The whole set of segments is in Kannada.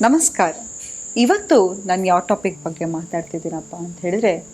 ನಮಸ್ಕಾರ. ಇವತ್ತು ನಾನು ಯಾವ ಟಾಪಿಕ್ ಬಗ್ಗೆ ಮಾತಾಡ್ತಿದ್ದೀನಪ್ಪ ಅಂತ ಹೇಳಿದ್ರೆ,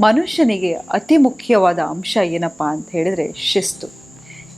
ಮನುಷ್ಯನಿಗೆ ಅತಿ ಮುಖ್ಯವಾದ ಅಂಶ ಏನಪ್ಪ ಅಂತ ಹೇಳಿದ್ರೆ ಶಿಸ್ತು.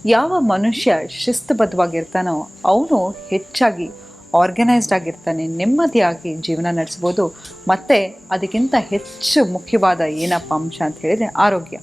ಯಾವ ಮನುಷ್ಯ ಶಿಸ್ತುಬದ್ಧವಾಗಿರ್ತಾನೋ ಅವನು ಹೆಚ್ಚಾಗಿ ಆರ್ಗನೈಸ್ಡ್ ಆಗಿರ್ತಾನೆ, ನೆಮ್ಮದಿಯಾಗಿ ಜೀವನ ನಡೆಸ್ಬೋದು ಮತ್ತು ಅದಕ್ಕಿಂತ ಹೆಚ್ಚು ಮುಖ್ಯವಾದ ಏನಪ್ಪ ಅಂಶ ಅಂತ ಹೇಳಿದರೆ ಆರೋಗ್ಯ.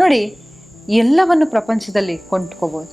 ನೋಡಿ, ಎಲ್ಲವನ್ನು ಪ್ರಪಂಚದಲ್ಲಿ ಕೊಂಡ್ಕೋಬೋದು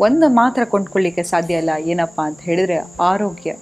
ಒಂದು ಮಾತ್ರ ಕೊಂಡ್ಕೊಳ್ಳಿಕ್ಕೆ ಸಾಧ್ಯ ಇಲ್ಲ ಏನಪ್ಪ ಅಂತ ಹೇಳಿದರೆ ಆರೋಗ್ಯ.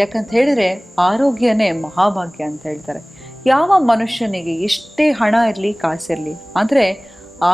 ಯಾಕಂತ ಹೇಳಿದ್ರೆ ಆರೋಗ್ಯನೇ ಮಹಾಭಾಗ್ಯ ಅಂತ ಹೇಳ್ತಾರೆ. ಯಾವ ಮನುಷ್ಯನಿಗೆ ಎಷ್ಟೇ ಹಣ ಇರಲಿ ಕಾಸಿರಲಿ ಆದರೆ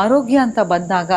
ಆರೋಗ್ಯ ಅಂತ ಬಂದಾಗ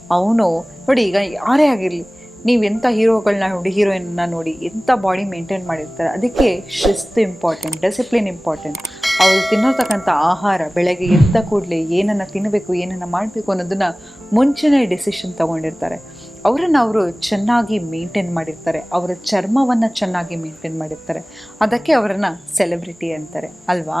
ಅವನು, ನೋಡಿ ಈಗ ಯಾರೇ ಆಗಿರಲಿ, ನೀವು ಎಂಥ ಹೀರೋಗಳನ್ನ ನೋಡಿ, ಹೀರೋಯಿನ್ನ ನೋಡಿ, ಎಂಥ ಬಾಡಿ ಮೇಂಟೈನ್ ಮಾಡಿರ್ತಾರೆ, ಅದಕ್ಕೆ ಶಿಸ್ತು ಇಂಪಾರ್ಟೆಂಟ್, ಡಿಸಿಪ್ಲಿನ್ ಇಂಪಾರ್ಟೆಂಟ್. ಅವ್ರು ತಿನ್ನೋತಕ್ಕಂಥ ಆಹಾರ, ಬೆಳಗ್ಗೆ ಎದ್ದ ಕೂಡಲೇ ಏನನ್ನು ತಿನ್ನಬೇಕು ಏನನ್ನು ಮಾಡಬೇಕು ಅನ್ನೋದನ್ನು ಮುಂಚೆನೇ ಡಿಸಿಷನ್ ತಗೊಂಡಿರ್ತಾರೆ. ಅವರನ್ನು ಅವರು ಚೆನ್ನಾಗಿ ಮೇಂಟೈನ್ ಮಾಡಿರ್ತಾರೆ. ಅವರ ಚರ್ಮವನ್ನು ಚೆನ್ನಾಗಿ ಮೇಂಟೈನ್ ಮಾಡಿರ್ತಾರೆ. ಅದಕ್ಕೆ ಅವರನ್ನು ಸೆಲೆಬ್ರಿಟಿ ಅಂತಾರೆ, ಅಲ್ವಾ?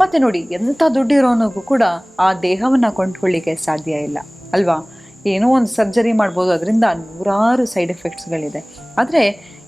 ಮತ್ತು ನೋಡಿ, ಎಂಥ ದುಡ್ಡಿರೋನಿಗೂ ಕೂಡ ಆ ದೇಹವನ್ನು ಕೊಂಡ್ಕೊಳ್ಳಿಕ್ಕೆ ಸಾಧ್ಯ ಇಲ್ಲ, ಅಲ್ವಾ? ಏನೋ ಒಂದು ಸರ್ಜರಿ ಮಾಡ್ಬೋದು, ಅದರಿಂದ ನೂರಾರು ಸೈಡ್ ಎಫೆಕ್ಟ್ಸ್ಗಳಿದೆ ಆದರೆ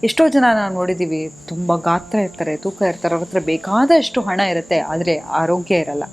ಎಷ್ಟೋ ಜನ ನಾವು ನೋಡಿದ್ದೀವಿ ತುಂಬ ಗಾತ್ರ ಇರ್ತಾರೆ, ತೂಕ ಇರ್ತಾರೆ, ಅವ್ರ ಹತ್ರ ಬೇಕಾದಷ್ಟು ಹಣ ಇರುತ್ತೆ, ಆದರೆ ಆರೋಗ್ಯ ಇರಲ್ಲ.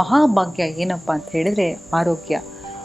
ಮಹಾಭಾಗ್ಯ ಏನಪ್ಪ ಅಂತ ಹೇಳಿದರೆ ಆರೋಗ್ಯ.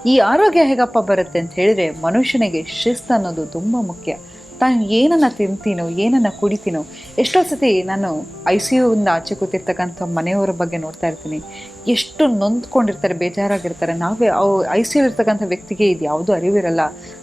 ಈ ಆರೋಗ್ಯ ಹೇಗಪ್ಪ ಬರುತ್ತೆ ಅಂತ ಹೇಳಿದರೆ ಮನುಷ್ಯನಿಗೆ ಶಿಸ್ತು ಅನ್ನೋದು ತುಂಬ ಮುಖ್ಯ. ತಾನು ಏನನ್ನು ತಿಂತೀನೋ, ಏನನ್ನು ಕುಡಿತೀನೋ, ಎಷ್ಟೋ ಸತಿ ನಾನು ಐ ಸಿ ಯುವಿಂದ ಆಚೆ ಕೂತಿರ್ತಕ್ಕಂಥ ಮನೆಯವರ ಬಗ್ಗೆ ನೋಡ್ತಾ ಇರ್ತೀನಿ. ಎಷ್ಟು ನೊಂದ್ಕೊಂಡಿರ್ತಾರೆ, ಬೇಜಾರಾಗಿರ್ತಾರೆ. ನಾವೇ ಅವು ಐ ಸಿ ಯು ಇರ್ತಕ್ಕಂಥ ವ್ಯಕ್ತಿಗೆ ಇದು ಯಾವುದೂ ಅರಿವಿರಲ್ಲ.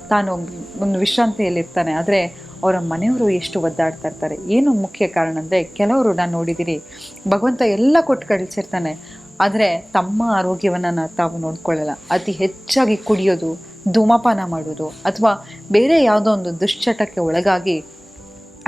ತಾನು ಒಂದು ವಿಶ್ರಾಂತಿಯಲ್ಲಿರ್ತಾನೆ. ಆದರೆ ಅವರ ಮನೆಯವರು ಎಷ್ಟು ಒದ್ದಾಡ್ತಾ ಇರ್ತಾರೆ. ಏನು ಮುಖ್ಯ ಕಾರಣ ಅಂದರೆ ಕೆಲವರು ನಾನು ನೋಡಿದ್ದೀರಿ ಭಗವಂತ ಎಲ್ಲ ಕೊಟ್ಟು ಕಳಿಸಿರ್ತಾನೆ. ಆದರೆ ತಮ್ಮ ಆರೋಗ್ಯವನ್ನು ತಾವು ನೋಡ್ಕೊಳ್ಳಲ್ಲ. ಅತಿ ಹೆಚ್ಚಾಗಿ ಕುಡಿಯೋದು, ಧೂಮಪಾನ ಮಾಡೋದು, ಅಥವಾ ಬೇರೆ ಯಾವುದೋ ಒಂದು ದುಶ್ಚಟಕ್ಕೆ ಒಳಗಾಗಿ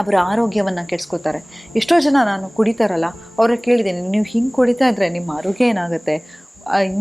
ಅವರ ಆರೋಗ್ಯವನ್ನು ಕೆಡಿಸ್ಕೋತಾರೆ. ಎಷ್ಟೋ ಜನ ನಾನು ಕುಡಿತಾರಲ್ಲ, ಅವ್ರ ಕೇಳಿದ್ದೀನಿ, ನೀವು ಹಿಂಗೆ ಕುಡಿತಾ ಇದ್ರೆ ನಿಮ್ಮ ಆರೋಗ್ಯ ಏನಾಗುತ್ತೆ?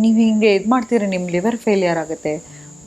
ನೀವು ಹಿಂಗೆ ಇದು ಮಾಡ್ತೀರಿ ನಿಮ್ಮ ಲಿವರ್ ಫೇಲಿಯರ್ ಆಗುತ್ತೆ.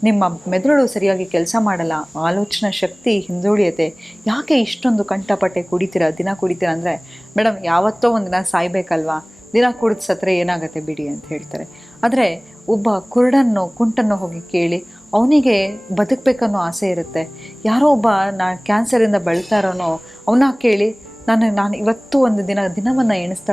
ನಿಮ್ಮ ಮೆದುಳು ಸರಿಯಾಗಿ ಕೆಲಸ ಮಾಡಲ್ಲ, ಆಲೋಚನಾ ಶಕ್ತಿ ಹಿಂದುಳಿಯತ್ತೆ. ಯಾಕೆ ಇಷ್ಟೊಂದು ಕಂಠಪಟ್ಟೆ ಕುಡಿತೀರ, ದಿನ ಕುಡಿತೀರ ಅಂದರೆ, ಮೇಡಮ್, ಯಾವತ್ತೋ ಒಂದು ದಿನ ಸಾಯ್ಬೇಕಲ್ವಾ? ದಿನ ಕುಡಿದು ಸತ್ರೆ ಏನಾಗುತ್ತೆ ಬಿಡಿ ಅಂತ ಹೇಳ್ತಾರೆ. ಆದರೆ ಒಬ್ಬ ಕುರುಡನ್ನು, ಕುಂಟನ್ನು ಹೋಗಿ ಕೇಳಿ ಅವನಿಗೆ ಬದುಕಬೇಕನ್ನೋ ಆಸೆ ಇರುತ್ತೆ. ಯಾರೋ ಒಬ್ಬ ನಾ ಕ್ಯಾನ್ಸರಿಂದ ಬಳಸ್ತಾರೋನೋ ಇರೋನೋ ಅವನ ಕೇಳಿ ನಾನು ನಾನು ಇವತ್ತು ಒಂದು ದಿನ ದಿನವನ್ನು ಎಣಿಸ್ತಾ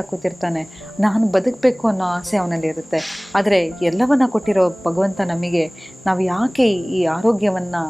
ಕೂತಿರ್ತಾನೆ. ನಾನು ಬದುಕಬೇಕು ಅನ್ನೋ ಆಸೆ ಅವನಲ್ಲಿ ಇರುತ್ತೆ. ಆದರೆ ಎಲ್ಲವನ್ನ ಕೊಟ್ಟಿರೋ ಭಗವಂತ ನಮಗೆ, ನಾವು ಯಾಕೆ ಈ ಆರೋಗ್ಯವನ್ನು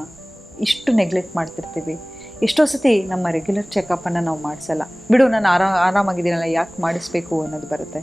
ಇಷ್ಟು ನೆಗ್ಲೆಕ್ಟ್ ಮಾಡ್ತಿರ್ತೀವಿ? ಎಷ್ಟೋ ಸತಿ ನಮ್ಮ ರೆಗ್ಯುಲರ್ ಚೆಕಪ್ಪನ್ನು ನಾವು ಮಾಡಿಸಲ್ಲ. ಬಿಡು, ನಾನು ಆರಾಮ ಆರಾಮಾಗಿದ್ದೀನಲ್ಲ, ಯಾಕೆ ಮಾಡಿಸ್ಬೇಕು ಅನ್ನೋದು ಬರುತ್ತೆ.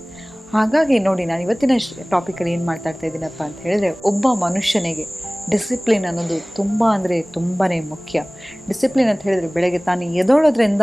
ಹಾಗಾಗಿ ನೋಡಿ, ನಾನು ಇವತ್ತಿನ ಟಾಪಿಕಲ್ಲಿ ಏನು ಮಾತಾಡ್ತಾ ಇದ್ದೀನಪ್ಪ ಅಂತ ಹೇಳಿದ್ರೆ, ಒಬ್ಬ ಮನುಷ್ಯನಿಗೆ ಡಿಸಿಪ್ಲಿನ್ ಅನ್ನೋದು ತುಂಬ ಅಂದರೆ ತುಂಬಾ ಮುಖ್ಯ. ಡಿಸಿಪ್ಲಿನ್ ಅಂತ ಹೇಳಿದ್ರೆ ಬೆಳಗ್ಗೆ ತಾನು ಎದೋಳೋದ್ರಿಂದ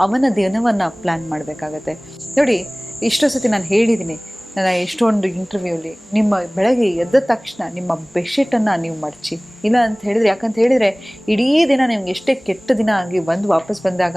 ಅವನ ದಿನವನ್ನು ಪ್ಲ್ಯಾನ್ ಮಾಡಬೇಕಾಗತ್ತೆ. ನೋಡಿ ಇಷ್ಟೋ ಸತಿ ನಾನು ಹೇಳಿದ್ದೀನಿ ನನ್ನ ಎಷ್ಟೊಂದು ಇಂಟರ್ವ್ಯೂಲಿ ನಿಮ್ಮ ಬೆಳಗ್ಗೆ ಎದ್ದ ತಕ್ಷಣ ನಿಮ್ಮ ಬೆಡ್ಶೀಟನ್ನು ನೀವು ಮಡಚಿ. ಇಲ್ಲ ಅಂತ ಹೇಳಿದರೆ, ಯಾಕಂತ ಹೇಳಿದರೆ, ಇಡೀ ದಿನ ನಿಮ್ಗೆ ಎಷ್ಟೇ ಕೆಟ್ಟ ದಿನ ಆಗಿ ಬಂದು ವಾಪಸ್ ಬಂದಾಗ,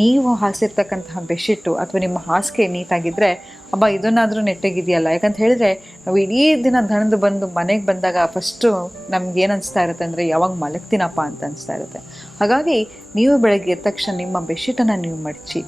ನೀವು ಹಾಸಿರ್ತಕ್ಕಂತಹ ಬೆಡ್ಶೀಟು ಅಥವಾ ನಿಮ್ಮ ಹಾಸಿಗೆ ನೀಟಾಗಿದ್ದರೆ ಅಬ್ಬ, ಇದನ್ನಾದರೂ ನೆಟ್ಟಗಿದೆಯಲ್ಲ ಯಾಕಂತ ಹೇಳಿದ್ರೆ, ನಾವು ಇಡೀ ದಿನ ದಣದು ಬಂದು ಮನೆಗೆ ಬಂದಾಗ ಫಸ್ಟು ನಮ್ಗೆ ಏನು ಅನಿಸ್ತಾ ಇರುತ್ತೆ ಅಂದರೆ, ಯಾವಾಗ ಮಲಗ್ತೀನಪ್ಪ ಅಂತ ಅನಿಸ್ತಾ ಇರುತ್ತೆ. ಹಾಗಾಗಿ, ನೀವು ಬೆಳಗ್ಗೆ ಎದ್ದ ತಕ್ಷಣ ನಿಮ್ಮ ಬೆಡ್ಶೀಟನ್ನು ನೀವು ಮಡಚಿ.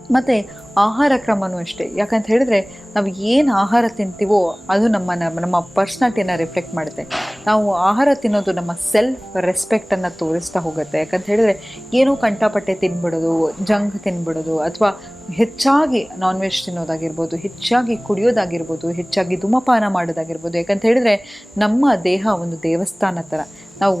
ಮತ್ತು ಆಹಾರ ಕ್ರಮವೂ ಅಷ್ಟೇ. ಯಾಕಂತ ಹೇಳಿದ್ರೆ ನಾವು ಏನು ಆಹಾರ ತಿಂತೀವೋ ಅದು ನಮ್ಮ ನಮ್ಮ ಪರ್ಸ್ನಾಲಿಟಿನ ರಿಫ್ಲೆಕ್ಟ್ ಮಾಡುತ್ತೆ. ನಾವು ಆಹಾರ ತಿನ್ನೋದು ನಮ್ಮ ಸೆಲ್ಫ್ ರೆಸ್ಪೆಕ್ಟನ್ನು ತೋರಿಸ್ತಾ ಹೋಗುತ್ತೆ. ಯಾಕಂತ ಹೇಳಿದ್ರೆ ಏನೋ ಕಂಠಪಟ್ಟೆ ತಿನ್ಬಿಡೋದು ಜಂಕ್ ತಿನ್ಬಿಡೋದು, ಅಥವಾ ಹೆಚ್ಚಾಗಿ ನಾನ್ ವೆಜ್ ತಿನ್ನೋದಾಗಿರ್ಬೋದು, ಹೆಚ್ಚಾಗಿ ಕುಡಿಯೋದಾಗಿರ್ಬೋದು, ಹೆಚ್ಚಾಗಿ ಧೂಮಪಾನ ಮಾಡೋದಾಗಿರ್ಬೋದು. ಯಾಕಂತ ಹೇಳಿದ್ರೆ ನಮ್ಮ ದೇಹ ಒಂದು ದೇವಸ್ಥಾನ ಥರ ನಾವು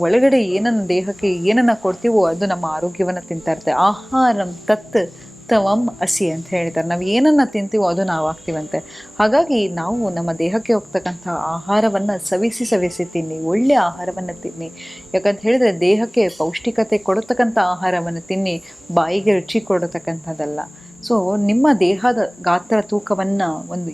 ಒಳಗಡೆ ಏನನ್ನು ದೇಹಕ್ಕೆ ಏನನ್ನು ಕೊಡ್ತೀವೋ ಅದು ನಮ್ಮ ಆರೋಗ್ಯವನ್ನು ತಿಂತಾ ಇರುತ್ತೆ. ಆಹಾರಂ ತತ್ ತವಂ ಅಸಿ ಅಂತ ಹೇಳ್ತಾರೆ ನಾವು ಏನನ್ನು ತಿಂತೀವೋ ಅದು ನಾವು ಆಗ್ತೀವಂತೆ. ಹಾಗಾಗಿ ನಾವು ನಮ್ಮ ದೇಹಕ್ಕೆ ಹೋಗ್ತಕ್ಕಂಥ ಆಹಾರವನ್ನು ಸವಿಸಿ ಸವಿಸಿ ತಿನ್ನಿ ಒಳ್ಳೆಯ ಆಹಾರವನ್ನು ತಿನ್ನಿ. ಯಾಕಂತ ಹೇಳಿದ್ರೆ ದೇಹಕ್ಕೆ ಪೌಷ್ಟಿಕತೆ ಕೊಡತಕ್ಕಂಥ ಆಹಾರವನ್ನು ತಿನ್ನಿ, ಬಾಯಿಗೆ ರುಚಿ ಕೊಡತಕ್ಕಂಥದ್ದಲ್ಲ. ಸೊ ನಿಮ್ಮ ದೇಹದ ಗಾತ್ರ ತೂಕವನ್ನು ಒಂದು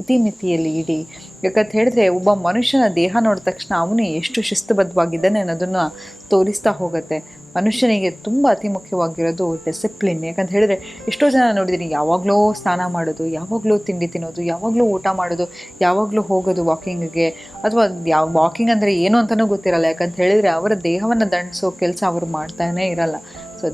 ಇತಿಮಿತಿಯಲ್ಲಿ ಇಡಿ. ಯಾಕಂತ ಹೇಳಿದ್ರೆ ಒಬ್ಬ ಮನುಷ್ಯನ ದೇಹ ನೋಡಿದ ತಕ್ಷಣ ಅವನು ಎಷ್ಟು ಶಿಸ್ತುಬದ್ಧವಾಗಿದ್ದಾನೆ ಅನ್ನೋದನ್ನು ತೋರಿಸ್ತಾ ಹೋಗುತ್ತೆ. ಮನುಷ್ಯನಿಗೆ ತುಂಬ ಅತಿ ಮುಖ್ಯವಾಗಿರೋದು ಡಿಸಿಪ್ಲಿನ್. ಯಾಕಂತ ಹೇಳಿದ್ರೆ ಎಷ್ಟೋ ಜನ ನೋಡಿದ್ದೀನಿ ಯಾವಾಗಲೂ ಸ್ನಾನ ಮಾಡೋದು, ಯಾವಾಗಲೂ ತಿಂಡಿ ತಿನ್ನೋದು, ಯಾವಾಗಲೂ ಊಟ ಮಾಡೋದು, ಯಾವಾಗಲೂ ಹೋಗೋದು ವಾಕಿಂಗ್ಗೆ ಅಥವಾ ಯಾವ ವಾಕಿಂಗ್ ಅಂದರೆ ಏನು ಅಂತಲೂ ಗೊತ್ತಿರಲ್ಲ. ಯಾಕಂತ ಹೇಳಿದರೆ ಅವರ ದೇಹವನ್ನು ದಂಡಿಸೋ ಕೆಲಸ ಅವರು ಮಾಡ್ತಾನೇ ಇರಲ್ಲ. ಸೊ,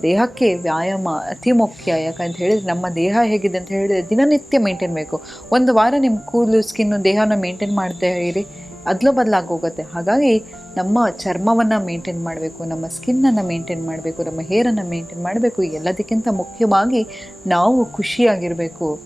ದೇಹಕ್ಕೆ ವ್ಯಾಯಾಮ ಅತಿ ಮುಖ್ಯ. ಯಾಕಂತ ಹೇಳಿದರೆ ನಮ್ಮ ದೇಹ ಹೇಗಿದೆ ಅಂತ ಹೇಳಿದರೆ ದಿನನಿತ್ಯ ಮೇಂಟೈನ್ ಬೇಕು. ಒಂದು ವಾರ ನಿಮ್ಮ ಕೂದಲು, ಸ್ಕಿನ್ನು, ದೇಹನ ಮೇಂಟೈನ್ ಮಾಡ್ತಾ ಇರಿ. ಅದ್ಲು ಬದಲಾಗಿ ಹೋಗುತ್ತೆ ಹಾಗಾಗಿ ನಮ್ಮ ಚರ್ಮವನ್ನು ಮೇಂಟೈನ್ ಮಾಡಬೇಕು, ನಮ್ಮ ಸ್ಕಿನ್ನನ್ನು ಮೇಂಟೈನ್ ಮಾಡಬೇಕು, ನಮ್ಮ ಹೇರನ್ನು ಮೇಂಟೈನ್ ಮಾಡಬೇಕು, ಎಲ್ಲದಕ್ಕಿಂತ ಮುಖ್ಯವಾಗಿ ನಾವು ಖುಷಿಯಾಗಿರಬೇಕು.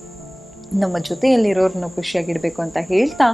ನಮ್ಮ ಜೊತೆಯಲ್ಲಿರೋರನ್ನು ಖುಷಿಯಾಗಿಡಬೇಕು ಅಂತ ಹೇಳ್ತಾ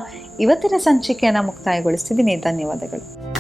ಇವತ್ತಿನ ಸಂಚಿಕೆಯನ್ನು ಮುಕ್ತಾಯಗೊಳಿಸ್ತಿದ್ದೀನಿ. ಧನ್ಯವಾದಗಳು.